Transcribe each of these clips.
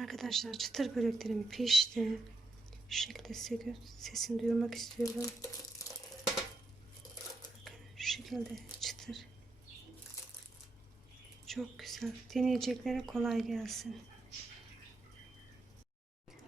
Arkadaşlar çıtır böreklerim pişti. Şu şekilde sesini duyurmak istiyorum. Bakın şu şekilde çıtır. Çok güzel. Deneyeceklere kolay gelsin.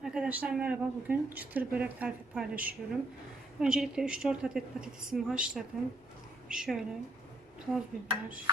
Arkadaşlar merhaba. Bugün çıtır börek tarifi paylaşıyorum. Öncelikle 3-4 adet patatesimi haşladım. Şöyle toz biber,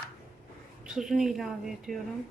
tuzunu ilave ediyorum.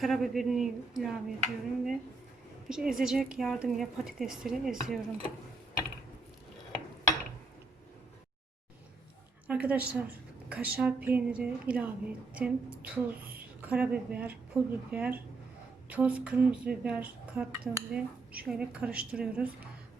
Karabiberini ilave ediyorum ve bir ezecek yardımıyla patatesleri eziyorum. Arkadaşlar kaşar peyniri ilave ettim. Tuz, karabiber, pul biber, toz kırmızı biber kattım ve şöyle karıştırıyoruz.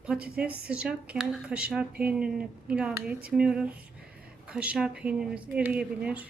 Patates sıcakken kaşar peynirini ilave etmiyoruz. Kaşar peynirimiz eriyebilir.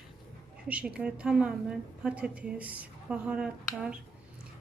Şu şekilde tamamen patates, baharatlar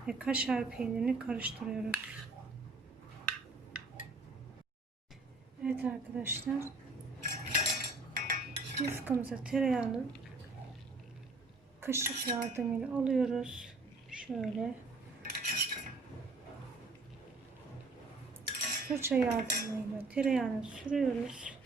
ve kaşar peynirini karıştırıyoruz. Evet arkadaşlar. Yufkamıza tereyağını kaşık yardımıyla alıyoruz. Şöyle. Fırça yardımıyla tereyağını sürüyoruz.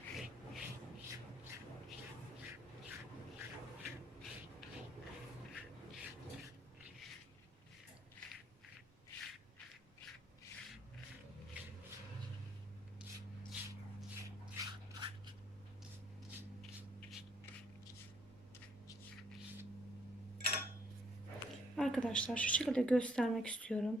Arkadaşlar şu şekilde göstermek istiyorum.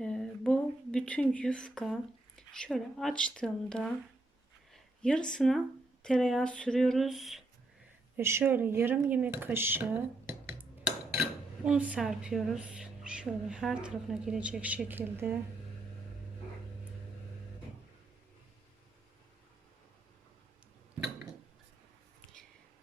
Ee, bu bütün yufka şöyle açtığımda yarısına tereyağı sürüyoruz ve şöyle yarım yemek kaşığı un serpiyoruz. Şöyle her tarafına gelecek şekilde.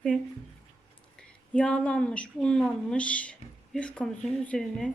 Ve yağlanmış, unlanmış yufkamızın üzerine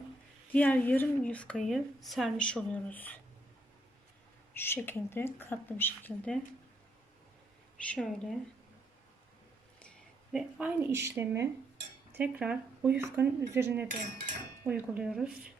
diğer yarım yufkayı sermiş oluyoruz. Şu şekilde katlı bir şekilde şöyle ve aynı işlemi tekrar o yufkanın üzerine de uyguluyoruz.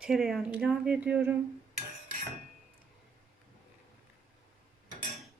Tereyağını ilave ediyorum.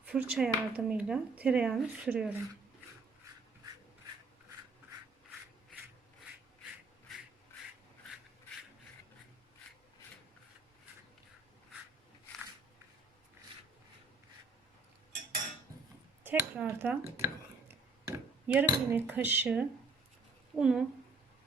Fırça yardımıyla tereyağını sürüyorum. Tekrardan yarım yemek kaşığı unu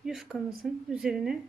yufkamızın üzerine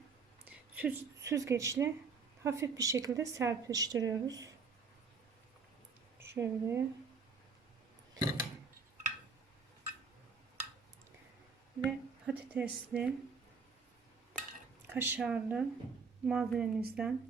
süz, süzgeçle hafif bir şekilde serpiştiriyoruz. Şöyle ve patatesli kaşarlı malzememizden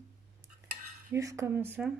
yufkamıza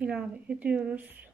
ilave ediyoruz.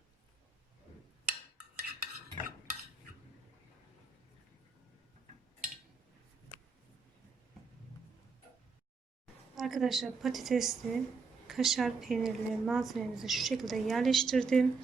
Arkadaşlar patatesli kaşar peynirli malzememizi şu şekilde yerleştirdim.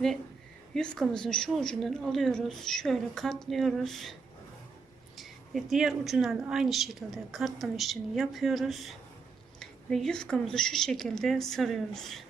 Ve yufkamızın şu ucundan alıyoruz. Şöyle katlıyoruz. Ve diğer ucundan da aynı şekilde katlama işlemi yapıyoruz. Ve yufkamızı şu şekilde sarıyoruz.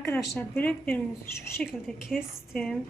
Arkadaşlar böreklerimizi şu şekilde kestim.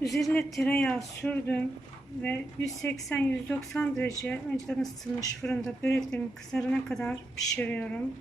Üzerine tereyağı sürdüm ve 180-190 derece önceden ısıtılmış fırında böreklerimi kızarana kadar pişiriyorum.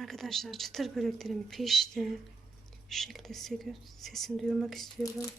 Arkadaşlar çıtır böreklerim pişti. Şu şekilde sesini duyurmak istiyorum.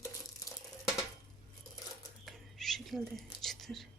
Bakın şu şekilde çıtır.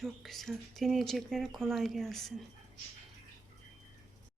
Çok güzel. Deneyeceklere kolay gelsin.